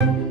you